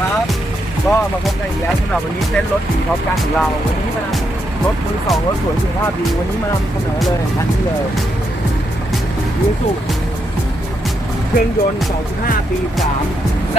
ครับ ก็มาพบกันอีกแล้วสำหรับวันนี้เต้นรถสีท็อปการของเรา วันนี้มานำรถมือสองรถสวยสุขภาพดี วันนี้มานำเสนอเลยคันนี้เลยยูสุเครื่องยนต์ 2.5 ปี3 Z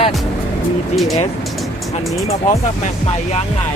EGS คันนี้มาพร้อมกับแม็กใหม่ยางใหม่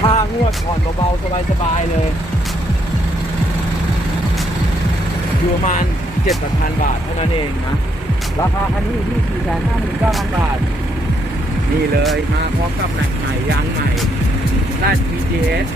ค่างวดผ่อนเบาๆ สบายๆ เลยอยู่ประมาณ7,000 บาทเท่านั้นเองนะ ราคาคันนี้อยู่ที่459,000 บาท นี่เลยมาพร้อมกับแม็กใหม่ยางใหม่ได้ PGS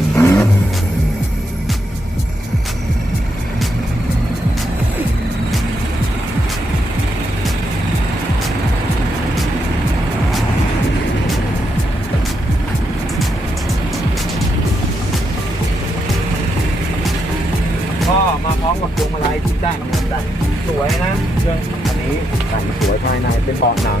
ก็มาพร้อมกับพวงมาลัยที่แต่งแต่งสวยนะเครื่องอันนี้แต่งสวยภายในเป็นเบาะหนัง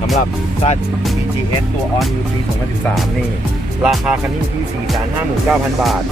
สำหรับซัด BGS ตัว On U ปี2013 นี่ ราคาคันนี้อยู่ที่ 459,000 บาท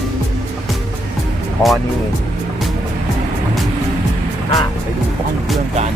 On U อะไปดูห้องเครื่องกัน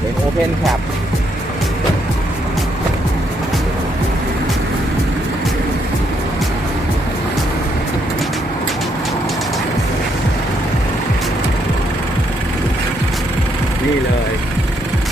เป็น Open Cap นี่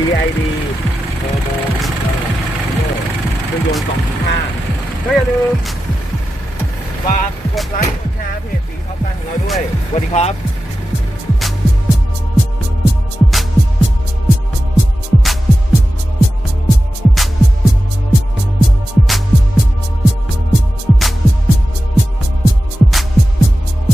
DID โ u r b o เครื่องยนต์2.5 ก็อย่าลืมฝากกดไลค์กดแชร์เพจสีท็อปกันของเราด้วยสวัสดีครับ